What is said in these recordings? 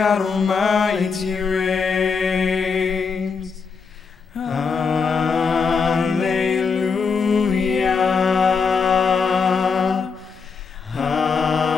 God Almighty reigns. Hallelujah. Hallelujah.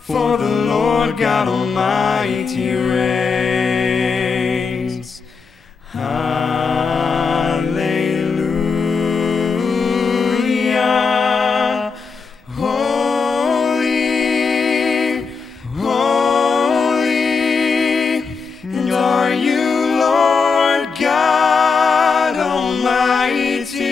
For the Lord God Almighty reigns.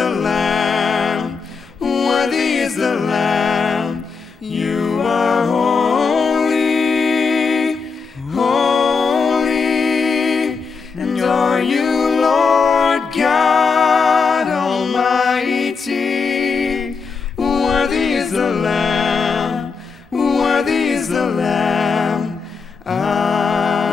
The Lamb, worthy is the Lamb. You are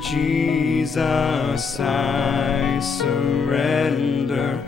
Jesus I surrender.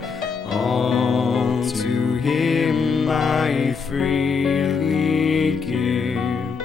All to Him I freely give.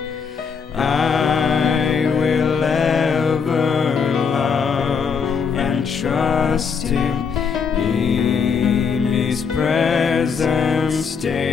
I will ever love and trust Him in His presence daily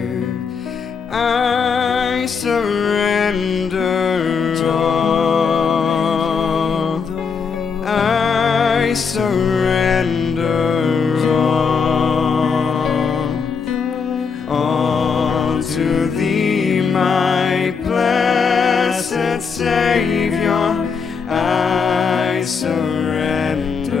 Savior. I surrender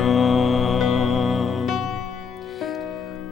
all.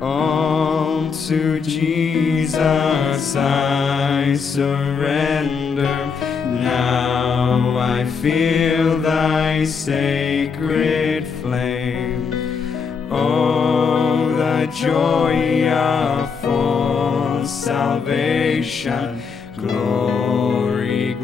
All to Jesus I surrender. Now I feel thy sacred flame. Oh, the joy of full salvation. Glory,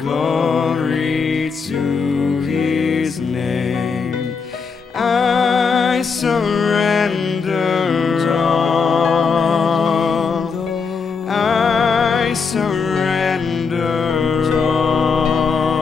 glory to his name. I surrender all. I surrender all.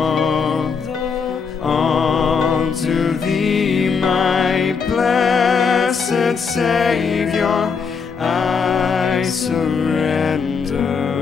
All to thee, my blessed Savior. I surrender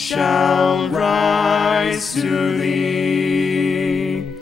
shall rise to thee.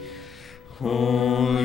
Holy,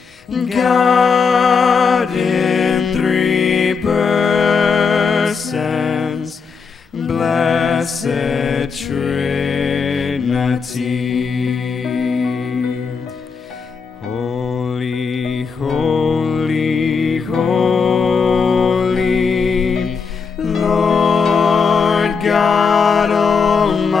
God Almighty,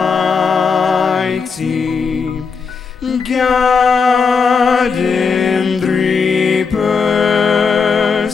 God in three persons,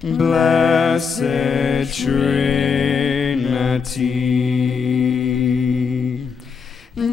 blessed Trinity.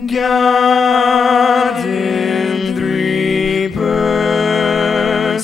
God in three persons,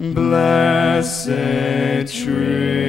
blessed Trinity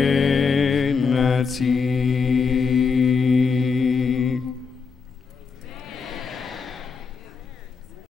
eternity.